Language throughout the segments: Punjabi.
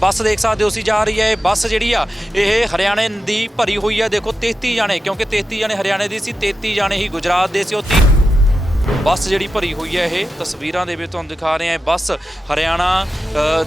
ਬੱਸ ਦੇਖ ਸਕਦੇ ਹੋ ਅਸੀਂ ਜਾ ਰਹੀ ਹੈ ਇਹ ਬੱਸ ਜਿਹੜੀ ਆ, ਇਹ ਹਰਿਆਣੇ ਦੀ ਭਰੀ ਹੋਈ ਹੈ। ਦੇਖੋ 33 ਜਾਣੇ, ਕਿਉਂਕਿ 33 ਜਾਣੇ ਹਰਿਆਣੇ ਦੀ ਸੀ 33 ਜਾਣੇ ਹੀ ਗੁਜਰਾਤ ਦੇ ਸੀ। ਉਹ 30 ਬੱਸ ਜਿਹੜੀ ਭਰੀ ਹੋਈ ਹੈ, ਇਹ ਤਸਵੀਰਾਂ ਦੇ ਵਿੱਚ ਤੁਹਾਨੂੰ ਦਿਖਾ ਰਹੇ ਹਾਂ। ਇਹ ਬੱਸ ਹਰਿਆਣਾ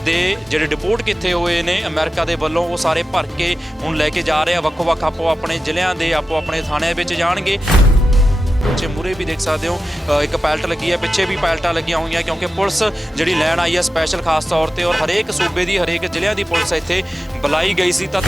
ਦੇ ਜਿਹੜੇ ਡਿਪੋਰਟ ਕਿੱਥੇ ਹੋਏ ਨੇ, ਅਮਰੀਕਾ ਦੇ ਵੱਲੋਂ, ਉਹ ਸਾਰੇ ਭਰ ਕੇ ਹੁਣ ਲੈ ਕੇ ਜਾ ਰਹੇ ਆ। ਵੱਖੋ ਵੱਖ ਆਪੋ ਆਪਣੇ ਜ਼ਿਲ੍ਹਿਆਂ ਦੇ ਆਪੋ ਆਪਣੇ ਥਾਣਿਆਂ ਵਿੱਚ ਜਾਣਗੇ। ਪਿੱਛੇ ਮੂਰੇ ਵੀ ਦੇਖ ਸਕਦੇ ਹੋ ਇੱਕ ਪੈਲਟ ਲੱਗੀ ਹੈ, ਪਿੱਛੇ ਵੀ ਪੈਲਟਾਂ ਲੱਗੀਆਂ ਹੋਈਆਂ ਕਿਉਂਕਿ ਪੁਲਿਸ ਜਿਹੜੀ ਲੈਣ ਆਈ ਹੈ ਸਪੈਸ਼ਲ ਖਾਸ ਤੌਰ ਤੇ ਔਰ ਹਰੇਕ ਸੂਬੇ ਦੀ, ਹਰੇਕ ਜ਼ਿਲ੍ਹਿਆਂ ਦੀ ਪੁਲਿਸ ਇੱਥੇ ਬੁਲਾਈ ਗਈ ਸੀ ਤਾਂ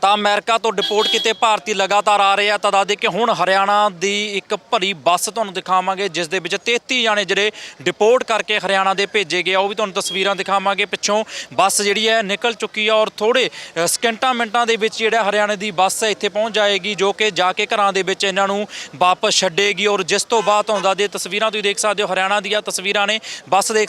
ਤਾਂ ਤਾਂ ਅਮਰੀਕਾ ਤੋਂ ਡਿਪੋਰਟ ਕੀਤੇ ਭਾਰਤੀ ਲਗਾਤਾਰ ਆ ਰਹੇ ਆ। ਤਾਂ ਦੱਸਦੇ ਕਿ ਹੁਣ ਹਰਿਆਣਾ ਦੀ ਇੱਕ ਭਰੀ ਬੱਸ ਤੁਹਾਨੂੰ ਦਿਖਾਵਾਂਗੇ, ਜਿਸ ਦੇ ਵਿੱਚ 33 ਜਾਣੇ ਜਿਹੜੇ ਡਿਪੋਰਟ ਕਰਕੇ ਹਰਿਆਣਾ ਦੇ ਭੇਜੇ ਗਏ ਆ, ਉਹ ਵੀ ਤੁਹਾਨੂੰ ਤਸਵੀਰਾਂ ਦਿਖਾਵਾਂਗੇ। ਪਿੱਛੋਂ ਬੱਸ ਜਿਹੜੀ ਹੈ ਨਿਕਲ ਚੁੱਕੀ ਆ ਔਰ ਥੋੜੇ ਸਕਿੰਟਾਂ ਮਿੰਟਾਂ ਦੇ ਵਿੱਚ ਜਿਹੜਾ ਹਰਿਆਣੇ ਦੀ ਬੱਸ ਹੈ, ਇੱਥੇ ਪਹੁੰਚ ਜਾਏਗੀ, ਜੋ ਕਿ ਜਾ ਕੇ ਘਰਾਂ ਦੇ ਵਿੱਚ ਇਹਨਾਂ ਨੂੰ ਵਾਪਸ ਛੱਡੇਗੀ। ਔਰ ਜਿਸ ਤੋਂ ਬਾਅਦ ਤੁਹਾਨੂੰ ਦੱਸਦੇ, ਤਸਵੀਰਾਂ ਤੁਸੀਂ ਦੇਖ ਸਕਦੇ ਹੋ, ਹਰਿਆਣਾ ਦੀਆਂ ਤਸਵੀਰਾਂ ਨੇ, ਬੱਸ ਦੇਖ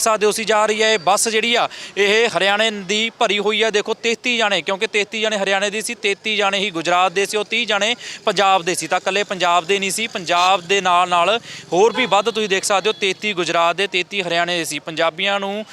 ਸਕਦੇ ਹੋ ਤੁਸੀਂ ਜਾ ਰਹੀ ਹੈ, ਇਹ ਬੱਸ ਜਿਹੜੀ ਆ, ਇਹ ਹਰਿਆਣੇ ਦੀ ਭਰੀ ਹੋਈ ਹੈ। ਦੇਖੋ 33 ਜਾਣੇ, ਕਿਉਂਕਿ 33 ਜਾਣੇ ਹਰਿਆਣੇ ਦੀ ਸੀ 33 ਜਾਣੇ ਹੀ ਗੁਜਰਾਤ ਦੇ ਸੀ, ਉਹ 30 ਜਾਣੇ ਪੰਜਾਬ ਦੇ ਸੀ। ਤਾਂ ਇਕੱਲੇ ਪੰਜਾਬ ਦੇ ਨਹੀਂ ਸੀ, ਪੰਜਾਬ ਦੇ ਨਾਲ ਨਾਲ ਹੋਰ ਵੀ ਵੱਧ ਤੁਸੀਂ ਦੇਖ ਸਕਦੇ ਹੋ 33 ਗੁਜਰਾਤ ਦੇ 33 ਹਰਿਆਣੇ ਦੇ ਸੀ। ਪੰਜਾਬੀਆਂ ਨੂੰ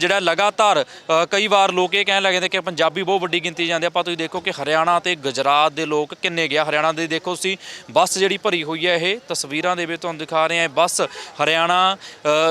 ਜਿਹੜਾ ਲਗਾਤਾਰ ਕਈ ਵਾਰ ਲੋਕ ਇਹ ਕਹਿਣ ਲੱਗੇ ਨੇ ਕਿ ਪੰਜਾਬੀ ਬਹੁਤ ਵੱਡੀ ਗਿਣਤੀ ਜਾਂਦੇ ਆਪਾਂ ਤੁਸੀਂ ਦੇਖੋ ਕਿ ਹਰਿਆਣਾ ਤੇ ਗੁਜਰਾਤ ਦੇ ਲੋਕ ਕਿੰਨੇ ਗਿਆ। ਹਰਿਆਣਾ ਦੇ ਦੇਖੋ ਤੁਸੀਂ, ਬੱਸ ਜਿਹੜੀ ਭਰੀ ਹੋਈ ਹੈ ਇਹ, ਤਸਵੀਰਾਂ ਦੇ ਵਿੱਚ ਤੁਹਾਨੂੰ ਦਿਖਾ ਰਹੇ ਹਾਂ ਇਹ ਬੱਸ ਹਰਿਆਣਾ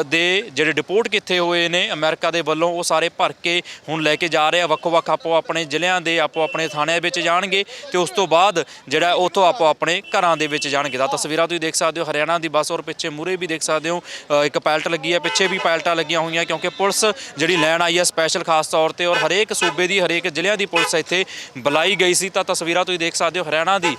ਦੇ ਜਿਹੜੇ ਡਿਪੋਰਟ ਕਿੱਥੇ ਹੋਏ ਨੇ, ਅਮਰੀਕਾ ਦੇ ਵੱਲੋਂ ਉਹ ਸਾਰੇ ਭਰ ਕੇ ਹੁਣ ਲੈ ਕੇ ਜਾ ਰਹੇ ਆ, ਵੱਖੋ ਵੱਖ ਆਪੋ ਆਪਣੇ ਜ਼ਿਲ੍ਹਿਆਂ ਦੇ, ਆਪੋ ਆਪਣੇ ਥਾਣਿਆਂ ਵਿੱਚ ਜਾਣਗੇ ਤੇ ਉਸ ਤੋਂ ਬਾਅਦ ਜਿਹੜਾ ਉਥੋਂ ਆਪੋ ਆਪਣੇ ਘਰਾਂ ਦੇ ਵਿੱਚ ਜਾਣਗੇ। ਤਾਂ ਤਸਵੀਰਾਂ ਤੁਸੀਂ ਦੇਖ ਸਕਦੇ ਹੋ, ਹਰਿਆਣਾ ਦੀ ਬੱਸ ਔਰ ਪਿੱਛੇ ਮੂਰੇ ਵੀ ਦੇਖ ਸਕਦੇ ਹੋ ਇੱਕ ਪਾਇਲਟ ਲੱਗੀ ਹੈ, ਪਿੱਛੇ ਵੀ ਪੈਲਟਾਂ ਲੱਗੀਆਂ ਹੋਈਆਂ ਕਿਉਂਕਿ ਪੁਲਿਸ ਜਿਹੜੀ ਲੈਣ ਆਈ ਹੈ ਸਪੈਸ਼ਲ ਖਾਸ ਤੌਰ ਤੇ ਔਰ ਹਰੇਕ ਸੂਬੇ ਦੀ, ਹਰੇਕ ਜ਼ਿਲ੍ਹਿਆਂ ਦੀ ਪੁਲਿਸ ਇੱਥੇ ਬੁਲਾਈ ਗਈ ਸੀ। ਤਾਂ ਤਸਵੀਰਾਂ ਤੁਸੀਂ ਦੇਖ ਸਕਦੇ ਹੋ, ਹਰਿਆਣਾ ਦੀ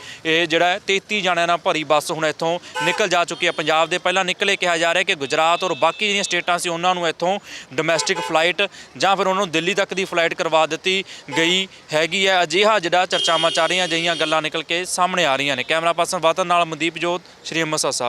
ਇਹ ਜਿਹੜਾ ਹੈ 33 ਜਣਿਆਂ ਨਾਲ ਭਰੀ ਬੱਸ ਹੁਣ ਇੱਥੋਂ ਨਿਕਲ ਜਾ ਚੁੱਕੀ ਹੈ। ਪੰਜਾਬ ਦੇ ਪਹਿਲਾਂ ਨਿਕਲੇ ਕਿਹਾ ਜਾ ਰਿਹਾ ਕਿ ਗੁਜਰਾਤ ਔਰ ਬਾਕੀ ਜਿਹੜੀਆਂ ਸਟੇਟਾਂ ਸੀ ਉਹਨਾਂ ਨੂੰ ਇੱਥੋਂ ਡੋਮੈਸਟਿਕ ਫਲਾਈਟ ਜਾਂ ਫਿਰ ਉਹਨਾਂ ਨੂੰ ਦਿੱਲੀ ਤੱਕ ਦੀ ਫਲਾਈਟ ਕਰਵਾ ਦਿੱਤੀ ਗਈ ਹੈਗੀ ਹੈ। ਅਜਿਹਾ ਜਿਹੜਾ ਚਰਚਾਵਾਂ ਚੱਲ ਰਹੀਆਂ, ਅਜਿਹੀਆਂ ਗੱਲਾਂ ਨਿਕਲ ਕੇ ਸਾਹਮਣੇ ਆ ਰਹੀਆਂ ਨੇ। ਕੈਮਰਾ ਪਰਸਨ ਵਤਨ ਨਾਲ ਮਨਦੀਪ ਜੋਤ, ਸ਼੍ਰੀ ਅੰਮ੍ਰਿਤਸਰ ਸਾਹਿਬ।